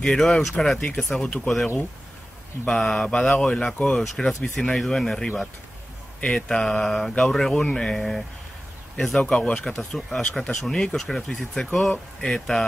Geroa euskaratik ezagutuko dugu, ba, badagoelako euskaraz bizi nahi duen herri bat. Eta gaur egun e, ez daukagu askatasunik euskaraz bizitzeko eta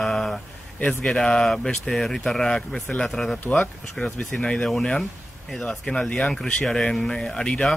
ez gera beste herritarrak bezala tratatuak euskaraz bizi nahi degunean edo azken aldian krisiaren e, arira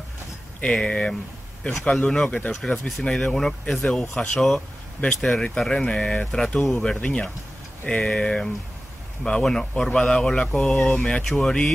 e, euskaldunok eta euskaraz bizi nahi degunok ez dugu jaso beste herritarren e, tratu berdina. E, ba, bueno, hor badagolako mehatxu hori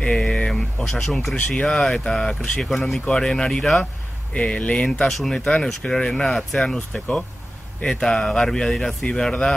e, osasun krisia eta krisi ekonomikoaren arira e, lehentasunetan euskararena atzean usteko eta garbi adirazi behar da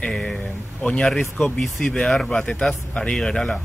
e, oinarrizko bizi behar batetaz ari gerala.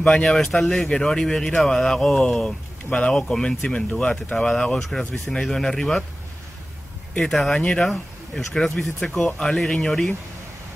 Baina bestalde geroari begira badago badago konbentzimendu bat eta badago euskaraz bizi nahi duen herri bat eta gainera euskaraz bizitzeko alegin hori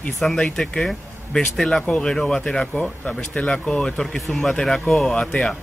izan daiteke bestelako gero baterako eta bestelako etorkizun baterako atea.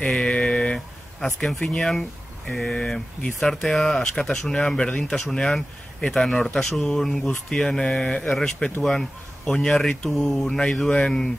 E, azken finean, e, gizartea askatasunean, berdintasunean eta nortasun guztien e, errespetuan oinarritu nahi duen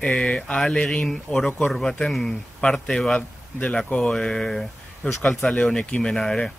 e, ahalegin orokor baten parte bat delako e, Euskaltzale honek ekimena ere.